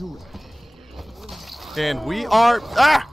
Do it. And we are... Ah!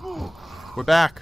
We're back.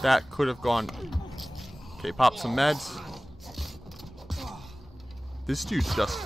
That could have gone... Okay, pop some meds. This dude's just...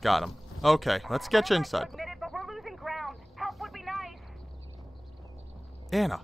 Got him. Okay, let's get you inside. Admit it, but we're losing ground. Help would be nice. Anna,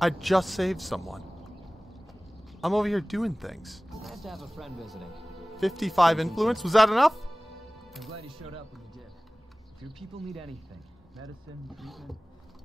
I just saved someone. I'm over here doing things. Nice to have a friend visiting. 55 influence, was that enough? I'm glad you showed up when you did. If your people need anything, medicine, treatment,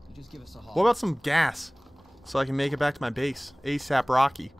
you just give us a call. What about some gas? So I can make it back to my base. ASAP Rocky.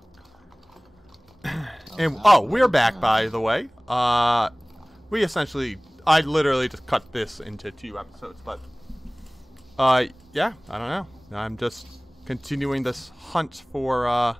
and oh, we're back by the way. Uh we essentially I literally just cut this into two episodes, but uh yeah, I don't know. I'm just continuing this hunt for uh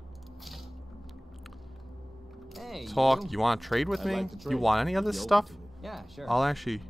Hey, talk. You. You want to trade with I'd me? like to You want any of this stuff? To it. Yeah, sure. I'll actually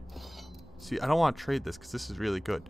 see. I don't want to trade this because this is really good.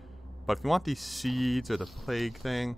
But if you want these seeds or the plague thing,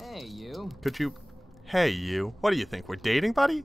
Hey, you. could you? Hey, you. What do you think? We're dating, buddy?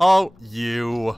Oh, you.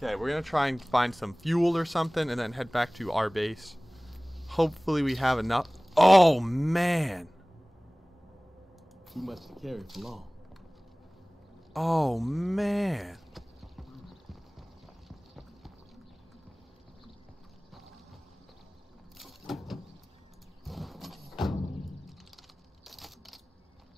Okay, we're gonna try and find some fuel or something, and then head back to our base. Hopefully, we have enough. Oh man. Too much to carry for long. Oh man.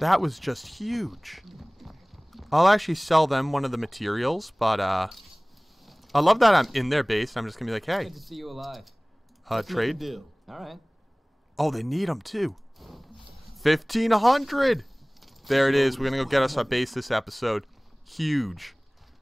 That was just huge. I'll actually sell them one of the materials, but uh I love that I'm in their base. I'm just gonna be like, hey, Good to see you alive. uh, a trade. deal. All right. Oh, they need them too. Fifteen hundred. There it is. We're gonna go get us a base this episode. Huge.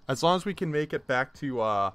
As long as we can make it back to uh.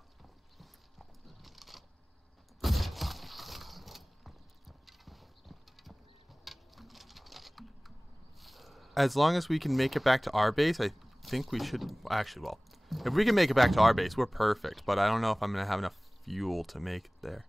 As long as we can make it back to our base, I think we should. Actually, well, if we can make it back to our base, we're perfect. But I don't know if I'm gonna have enough fuel to make it there.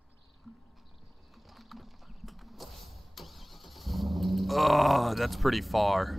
Oh, that's pretty far.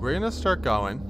We're gonna start going.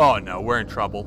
Oh no, we're in trouble.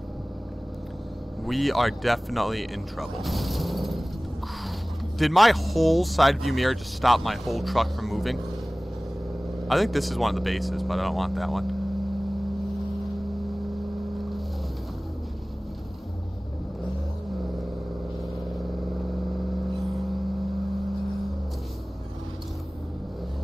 We are definitely in trouble. Did my whole side view mirror just stop my whole truck from moving? I think this is one of the bases, but I don't want that one.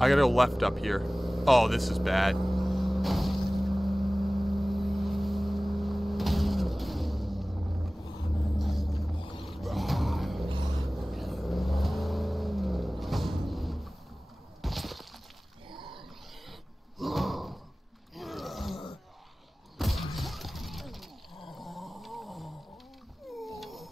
I gotta go left up here. Oh, this is bad.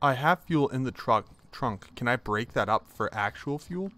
I have fuel in the truck trunk. Can I break that up for actual fuel?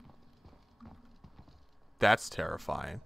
That's terrifying.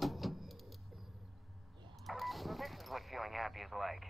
This is what feeling happy is like.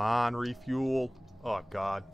Come on, refuel. Oh god.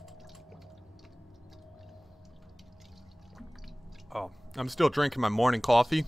Oh, I'm still drinking my morning coffee.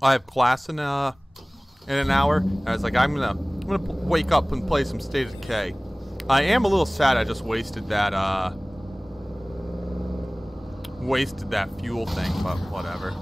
I have class in uh in an hour. And I was like, I'm gonna I'm gonna wake up and play some State of Decay. I am a little sad. I just wasted that uh wasted that fuel thing, but whatever.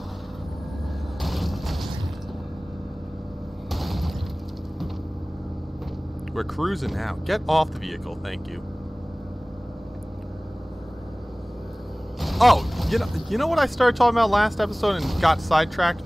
We're cruising now. Get off the vehicle, thank you. Oh, you know, you know what I started talking about last episode and got sidetracked?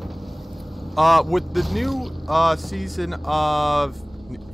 Uh, with the new uh, season of...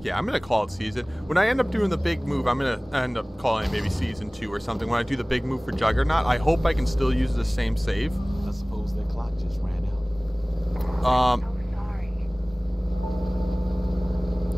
Yeah, I'm going to call it season. When I end up doing the big move, I'm going to end up calling it maybe season two or something. When I do the big move for Juggernaut, I hope I can still use the same save. I suppose their clock just ran out. Um,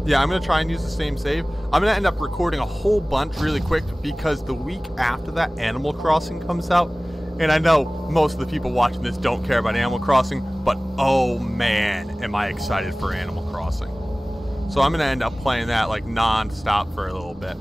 Yeah, I'm gonna try and use the same save. I'm gonna end up recording a whole bunch really quick because the week after that, Animal Crossing comes out. And I know most of the people watching this don't care about Animal Crossing, but oh man, am I excited for Animal Crossing. So I'm gonna end up playing that like non-stop for a little bit.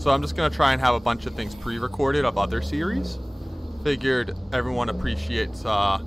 So I'm just gonna try and have a bunch of things pre-recorded of other series. Figured everyone appreciates uh,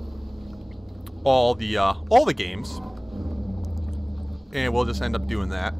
all the uh, all the games and we'll just end up doing that.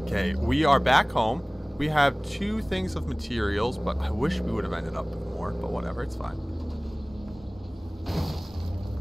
Okay, we are back home. We have two things of materials, but I wish we would have ended up with more, but whatever, it's fine.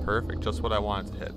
Perfect, just what I wanted to hit.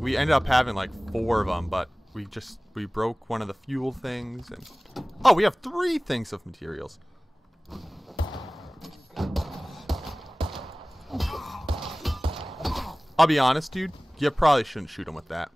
We ended up having like four of them, but we just, we broke one of the fuel things, and... Oh, we have three things of materials. I'll be honest, dude. You probably shouldn't shoot him with that.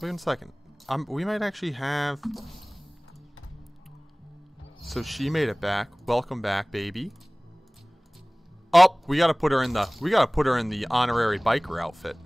Wait a second. Um, we might actually have... So she made it back. Welcome back, baby. Oh, we gotta put her in the... We gotta put her in the honorary biker outfit.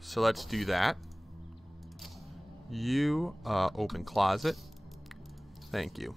So let's do that. You, uh, open closet. Thank you.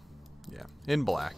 Yeah, in black.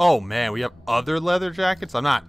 Oh man, we have other leather jackets. I'm not.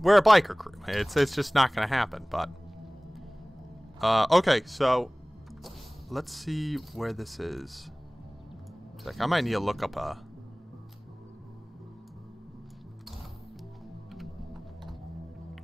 We're a biker crew. It's it's just not gonna happen. But uh, okay, so let's see where this is. Like I might need to look up a.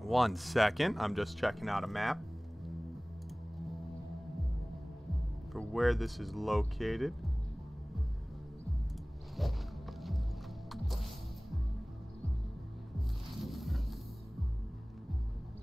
One second. I'm just checking out a map for where this is located.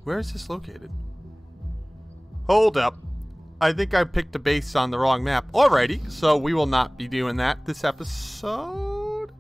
Where is this located? Hold up. I think I picked a base on the wrong map. Alrighty, so we will not be doing that this episode.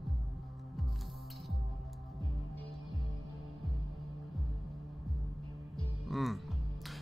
Hmm.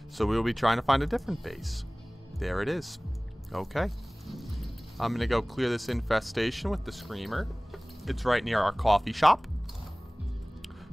So we will be trying to find a different base. There it is. Okay. I'm going to go clear this infestation with the Screamer. It's right near our coffee shop.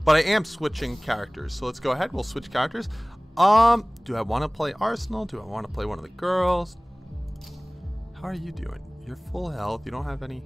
But I am switching characters, so let's go ahead. We'll switch characters. Um, do I want to play Arsenal? Do I want to play one of the girls? How are you doing? You're full health. You don't have any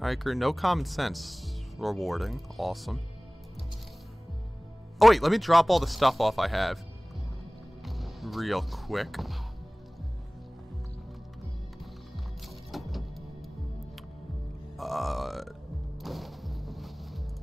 hiker. No common sense. Rewarding. Awesome. Oh wait, let me drop all the stuff off I have. Real quick.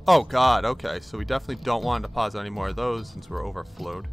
Oh god, okay. So we definitely don't want to deposit any more of those since we're overflowed.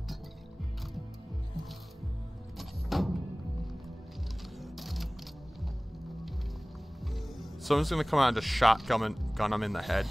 So I'm just gonna come out and just shotgun him, gun him in the head.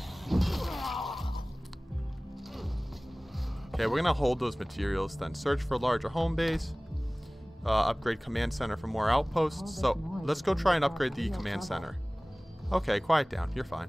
Okay, we're gonna hold those materials then. Search for a larger home base. Uh, upgrade command center for more outposts. So let's go try and upgrade the command center. Okay, quiet down. You're fine.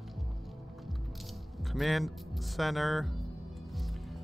Command center.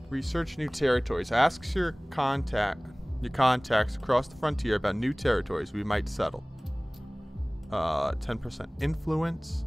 Research new territories. Asks your contact your contacts across the frontier about new territories we might settle. Uh, 10% influence.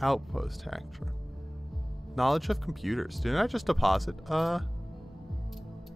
Outpost hacker. Knowledge of computers. Didn't I just deposit a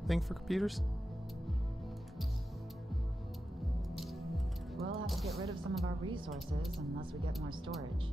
thing for computers? We'll have to get rid of some of our resources unless we get more storage.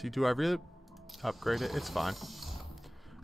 See, do I really upgrade it? It's fine.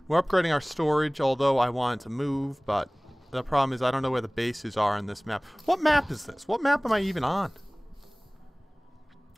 We're upgrading our storage, although I wanted to move, but the problem is I don't know where the bases are on this map. What map is this? What map am I even on?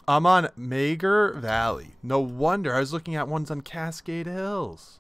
I'm on Meagher Valley. No wonder I was looking at ones on Cascade Hills.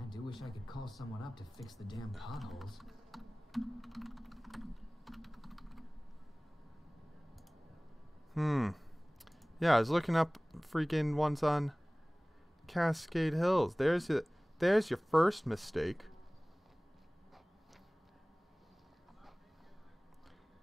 I do wish I could call someone up to fix the damn potholes. Hmm. Yeah, I was looking up freaking ones on Cascade Hills. There's your, there's your first mistake.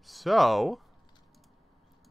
So,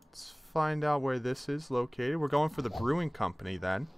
let's find out where this is located. We're going for the brewing company then.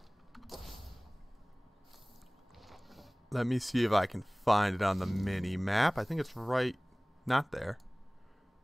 Let me see if I can find it on the mini map. I think it's right, not there.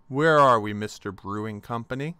Where are we, Mr. Brewing Company?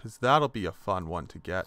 Because that'll be a fun one to get.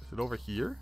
Is it over here?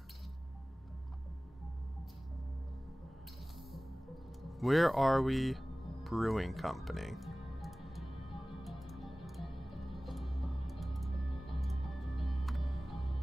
Where are we, Brewing Company?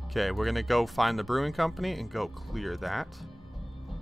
Okay, we're gonna go find the brewing company and go clear that.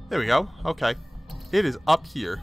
There we go. Okay. It is up here.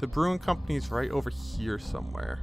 The brewing company's right over here somewhere.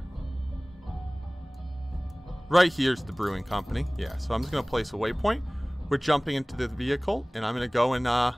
Right here's the brewing company. Yeah, so I'm just gonna place a waypoint. We're jumping into the vehicle, and I'm gonna go and uh,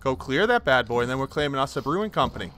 go clear that bad boy, and then we're claiming us a brewing company.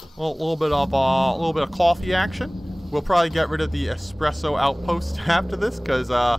A little, little bit of uh, a little bit of coffee action. We'll probably get rid of the espresso outpost after this, because uh,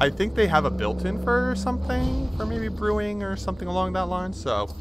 I think they have a built-in for something, for maybe brewing or something along that line. So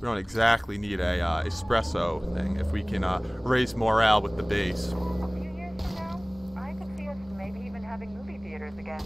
we don't exactly need a uh, espresso thing if we can uh, raise morale with the base. A few years from now, I could see us maybe even having movie theaters again.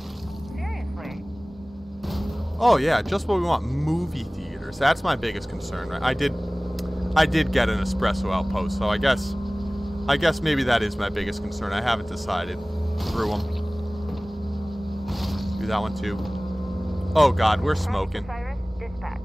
Seriously. Oh yeah, just what we want. Movie theaters. That's my biggest concern. Right? I did, I did get an espresso outpost, so I guess, I guess maybe that is my biggest concern. I haven't decided. Brew them. Do that one too. Oh God, we're smoking. Osiris, dispatch.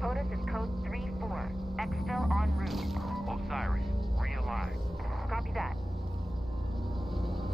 POTUS is code 3-4. Exfil en route. Osiris, realign. Copy that.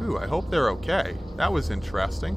Ooh, I hope they're okay. That was interesting.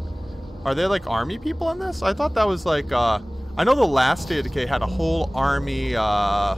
Are there like army people in this? I thought that was like uh I know the last State of Decay had a whole army uh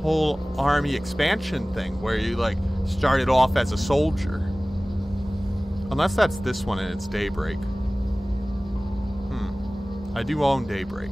whole army expansion thing where you like started off as a soldier. Unless that's this one and it's Daybreak. Hmm. I do own Daybreak.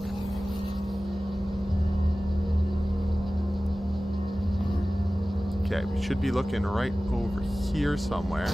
Okay, we should be looking right over here somewhere.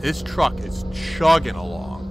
This truck is chugging along.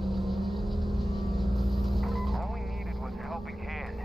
All we needed was a helping hand.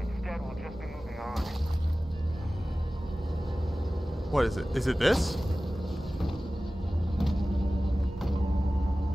Instead, we'll just be moving on. What is it? Is it this?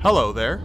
Hello there.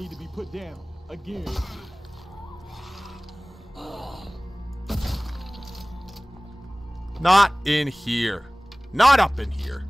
Need to be put down again. Not in here. Not up in here.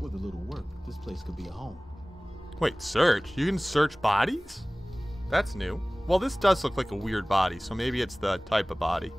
With a little work, this place could be a home. Wait, search? You can search bodies? That's new. Well, this does look like a weird body, so maybe it's the type of body.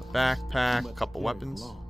A backpack, a couple weapons. long.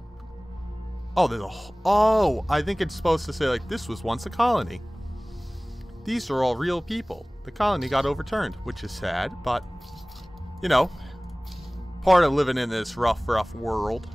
Oh, there's a. Oh, I think it's supposed to say, like, this was once a colony. These are all real people. The colony got overturned, which is sad, but, you know, part of living in this rough, rough world.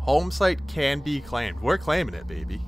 Home site can be claimed. We're claiming it, baby.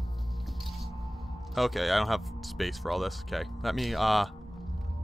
Okay, I don't have space for all this. Okay, let me, uh,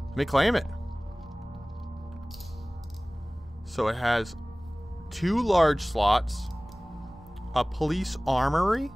let me claim it. So it has two large slots, a police armory,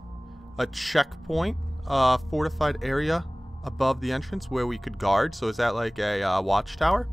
a checkpoint, a fortified area above the entrance where we could guard. So is that like a uh, watchtower?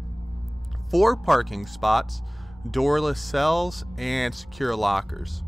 Four parking spots, doorless cells, and secure lockers.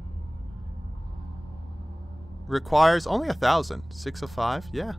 Requires only a thousand. Six of five, yeah.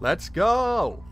Let's go.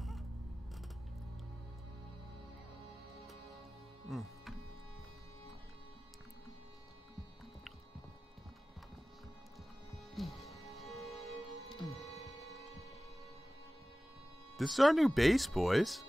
This is our new base, boys.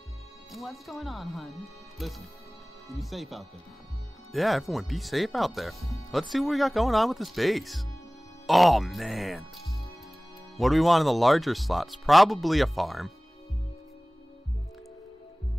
What's going on, hun? Listen, be safe out there. Yeah, everyone, be safe out there. Let's see what we got going on with this base. Oh, man. What do we want in the larger slots? Probably a farm.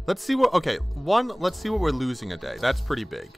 Let's Let's see what... Okay, one, let's see what we're losing a day. That's pretty big.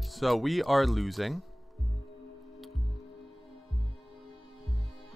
So we are losing...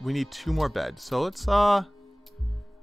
We need two more beds. So let's, uh...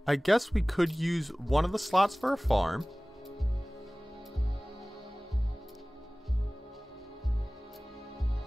I guess we could use one of the slots for a farm.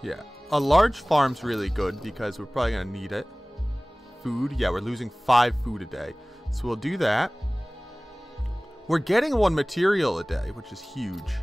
Yeah. A large farm's really good because we're probably going to need it. Food. Yeah, we're losing five food a day. So we'll do that. We're getting one material a day, which is huge.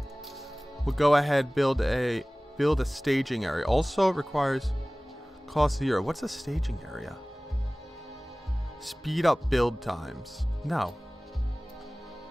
We'll go ahead build a build a staging area. Also requires cost zero. What's a staging area? Speed up build times. No.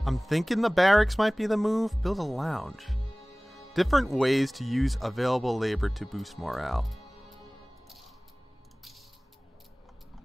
I'm thinking the barracks might be the move. Build a lounge. Different ways to use available labor to boost morale.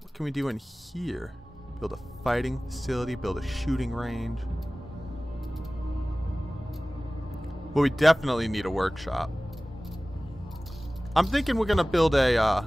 What can we do in here? Build a fighting facility, build a shooting range. Well, we definitely need a workshop. I'm thinking we're gonna build a, uh...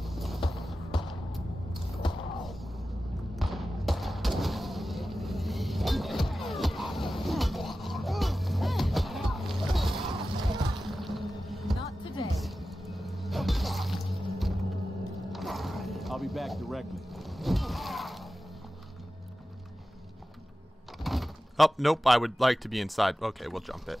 Oh, nope, I would like to be inside. Okay, we'll jump it.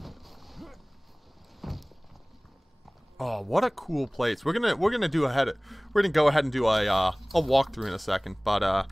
Oh, what a cool place. We're gonna we're gonna do ahead we're gonna go ahead and do a uh, a walkthrough in a second, but uh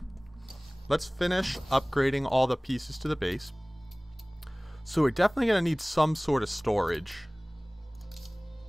let's finish upgrading all the pieces to the base. So we're definitely gonna need some sort of storage.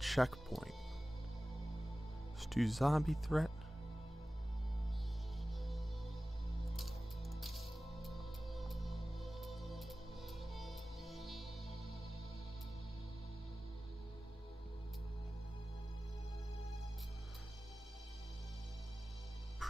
Checkpoint. Let's do zombie threat.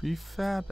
Prefab.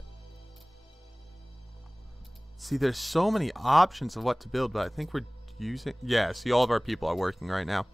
See, there's so many options of what to build, but I think we're using... Yeah, see, all of our people are working right now.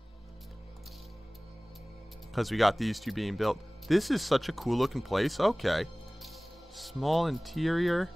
Because we got these two being built. This is such a cool looking place. Okay. Small interior.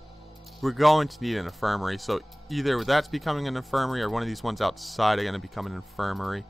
We're going to need an infirmary, so either that's becoming an infirmary or one of these ones outside are going to become an infirmary.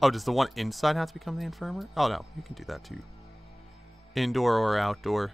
Oh, does the one inside have to become the infirmary? Oh, no. You can do that too. Indoor or outdoor.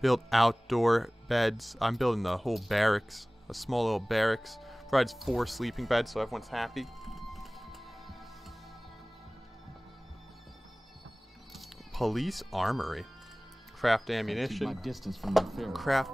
Build outdoor beds. I'm building the whole barracks. A small little barracks. Provides four sleeping beds so everyone's happy. Police armory. Craft ammunition. distance from the. Craft.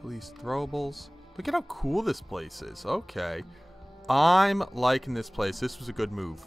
Police throwables. Look at how cool this place is. Okay. I'm liking this place. This was a good move.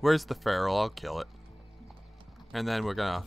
Where's the feral? I'll kill it. And then we're gonna...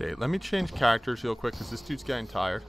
Okay, let me change characters real quick because this dude's getting tired.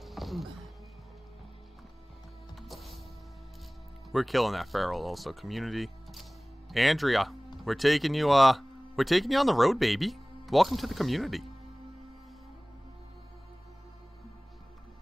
We're killing that feral also. Community. Andrea, we're taking you uh we're taking you on the road, baby. Welcome to the community.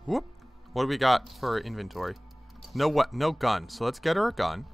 Whoop. What do we got for inventory? No what no gun. So let's get her a gun.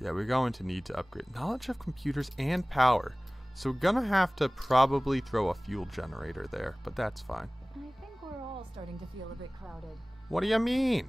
Yeah, we're going to need to upgrade knowledge of computers and power. So we're gonna have to probably throw a fuel generator there, but that's fine. I think we're all starting to feel a bit crowded. What do you mean?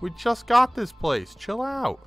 We just got this place. Chill out.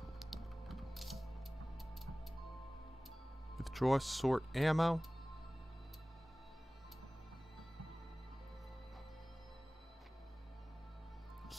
Withdraw sort ammo.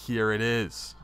Here it is.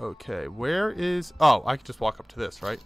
Okay, where is... Oh, I can just walk up to this, right?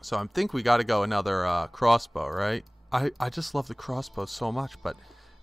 So I think we got to go another uh, crossbow, right? I, I just love the crossbow so much, but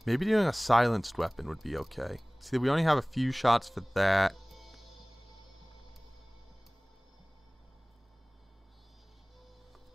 maybe doing a silenced weapon would be okay. See, we only have a few shots for that.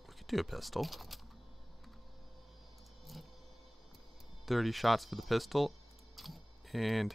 We could do a pistol. 30 shots for the pistol. And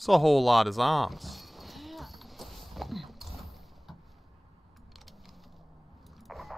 It's a whole lot of zombies.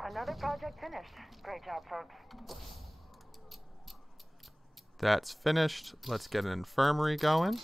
Another project finished. Great job, folks. That's finished. Let's get an infirmary going.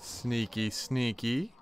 Sneaky, sneaky.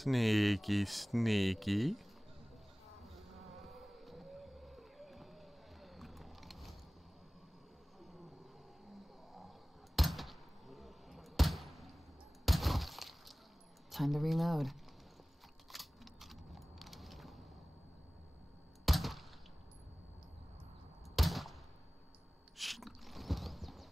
Sneaky, sneaky.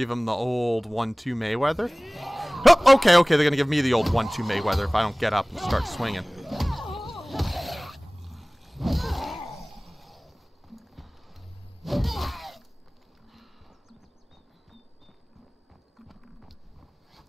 Give him the old 1-2 Mayweather. Oh, okay, okay, they're gonna give me the old 1-2 Mayweather if I don't get up and start swinging.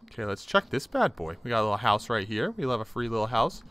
Okay, let's check this bad boy. We got a little house right here. We have a free little house.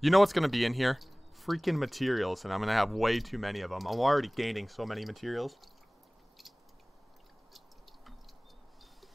You know what's gonna be in here? Freaking materials, and I'm gonna have way too many of them. I'm already gaining so many materials.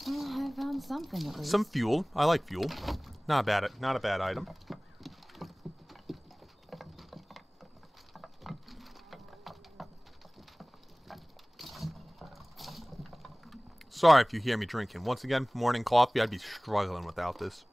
Well, I found something at least. Some fuel. I like fuel. Not a bad, not a bad item. Sorry if you hear me drinking. Once again, morning coffee. I'd be struggling without this.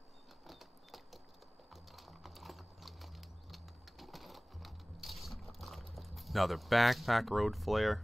Another backpack road flare.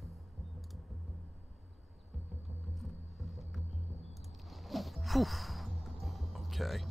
Whew. Okay.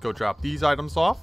Go drop these items off.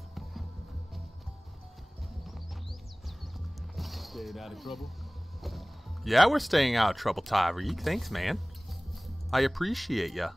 Stayed out of trouble. Yeah, we're staying out of trouble, Tyreek. Thanks, man. I appreciate ya.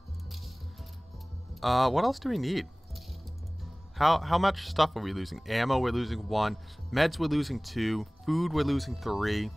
Uh, what else do we need? How how much stuff are we losing? Ammo, we're losing one. Meds, we're losing two. Food, we're losing three.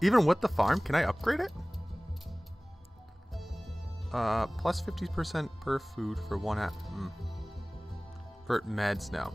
Even with the farm, can I upgrade it? Uh, plus 50% per food for one at. Mm. For meds now.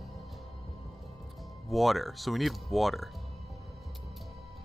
Water. So we need water.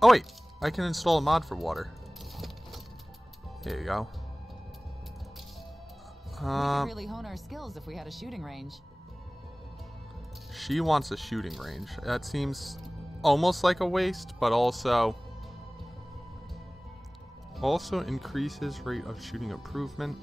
Oh, wait. I can install a mod for water. There you go. we Um, could really hone our skills if we had a shooting range. she wants a shooting range. That seems almost like a waste, but also also increases rate of shooting improvement.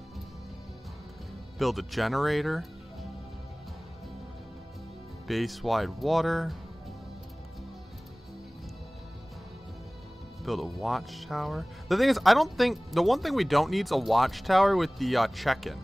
Build a generator. Base wide water. Build a watchtower. The thing is, I don't think the one thing we don't need is a watchtower with the uh, check-in.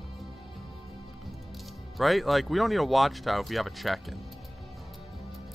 Right? Like we don't need a watchtower if we have a check-in.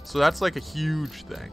So that's like a huge thing.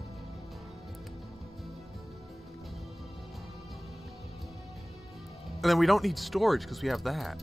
And then we don't need storage because we have that.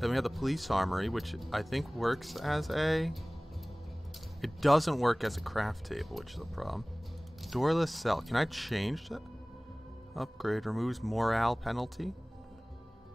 Then we have the police armory, which I think works as a... It doesn't work as a craft table, which is a problem. Doorless cell. Can I change that? Upgrade removes morale penalty.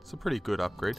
It's a pretty good upgrade.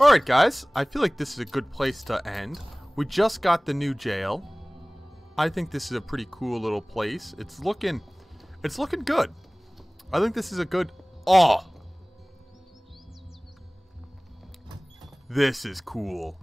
Alright, guys. I feel like this is a good place to end. We just got the new jail. I think this is a pretty cool little place. It's looking... It's looking good. I think this is a good... Oh! This is cool.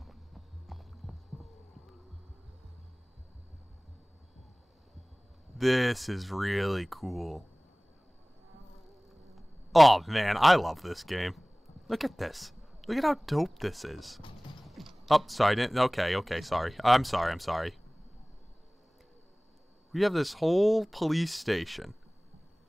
This is really cool. Oh man, I love this game. Look at this. Look at how dope this is. Oh, sorry, I didn't. Okay, okay, sorry. I'm sorry, I'm sorry. We have this whole police station.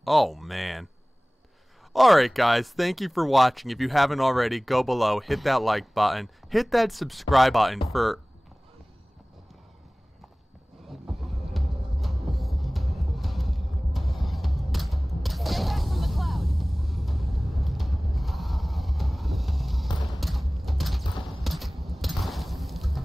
Oh man. Alright guys, thank you for watching. If you haven't already, go below, hit that like button, hit that subscribe button for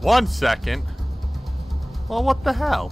One second. Well, what the hell?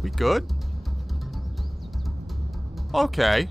We good? Okay.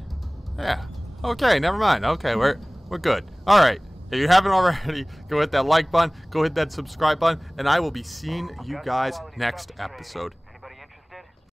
Yeah. Okay, never mind. Okay, we're we're good. All right. If you haven't already, go hit that like button, go hit that subscribe button, and I will be seeing you guys next episode.